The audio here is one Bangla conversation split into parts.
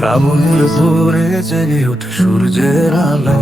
শ্রাবণের ভোরে জেগে ওঠে সূর্যের আলো।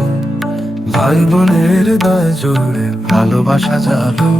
ভাই বোনের হৃদয় জুড়ে ভালোবাসা জালো।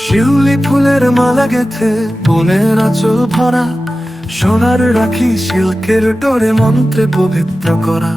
শিউলি ফুলের মালা গেথে বনের আঁচল ভরা, সোনার রাখি, সিল্কের ডোরে মন্ত্রে পবিত্র করা।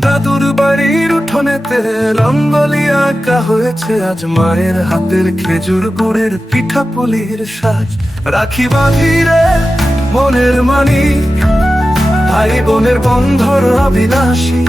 দাদুর বাড়ির উঠোনেতে রঙ্গলি আঁকা হয়েছে আজ। মায়ের হাতের খেজুর গুড়ের পিঠা পুলির সাজ। রাখি বাঁধিরে মনের মানিক ভাই বোনের বন্ধর অবিনাশী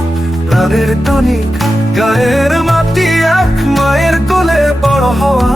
প্রাণের টনিক, গায়ের মাটি এক, মায়ের কোলে বড় হওয়া।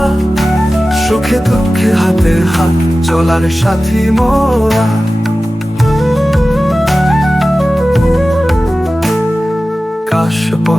সুখে দুঃখে হাতে হাত, চলার সাথী মোরা।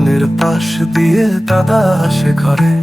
বনের পাশ দিয়ে দাদা আসে ঘরে।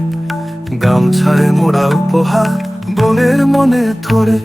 গামছায় মোড়া উপহার বনের মনে ধরে।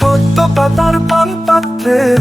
পদ্ম পাতার পান পাত্রে।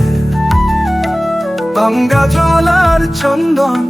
গঙ্গা জলার চন্দন।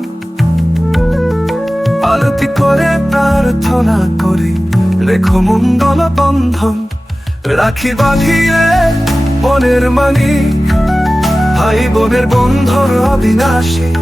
আরতি করে প্রার্থনা করি। রেখো মঙ্গল বন্ধন। রাখি বাঁধিয়ে মনের মানি। ভাই বোনের বন্ধর অবিনাশী,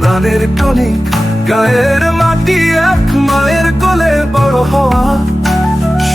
প্রাণের টনিক। গায়ের মাটি এক মায়ের কোলে বড় হওয়া।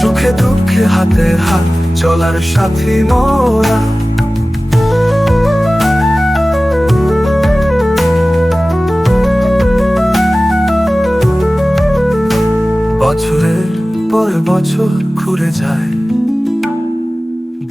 সুখে দুঃখে হাতে হাত চলার সাথী মোরা। বছরের পর বছর ঘুরে যায়।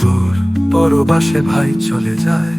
দূর পরবাসে ভাই চলে যায়।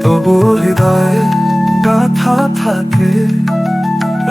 তবু হৃদয়ে গাথা থাকে।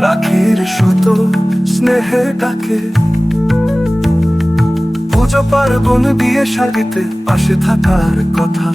রাখির সুত স্নেহে ডাকে। পুজো পার্বণ বিয়ে সারিতে পাশে থাকার কথা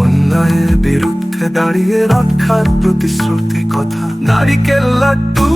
অন্যায়ের বিরুদ্ধে দাঁড়িয়ে রক্ষার প্রতিশ্রুতি কথা। নারিকেল লাড্ডু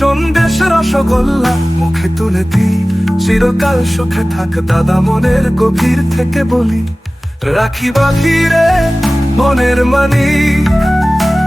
সন্দেশ রসগোল্লা মুখে তুলে দিই, চিরকাল সুখে থাক দাদা মনের গভীর থেকে বলি, রাখি বাঁধিরে মনের মানি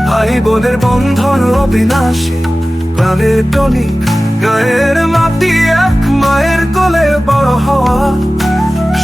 ভাই বোনের বন্ধন অবিনাশী। প্রাণের টনিক গায়ের মাটি এক মায়ের কোলে বড় হওয়া।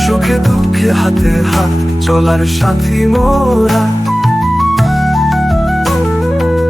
সুখে দুঃখে হাতে হাত চলার সাথী মোরা।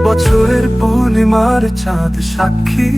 বছরের পূর্ণিমার চাঁদ সাক্ষী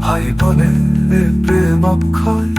ভাই বোনের প্রেম অক্ষয়।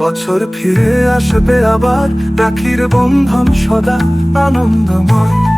বছর ফিরে আসবে আবার, রাখির বন্ধন সদা আনন্দময়।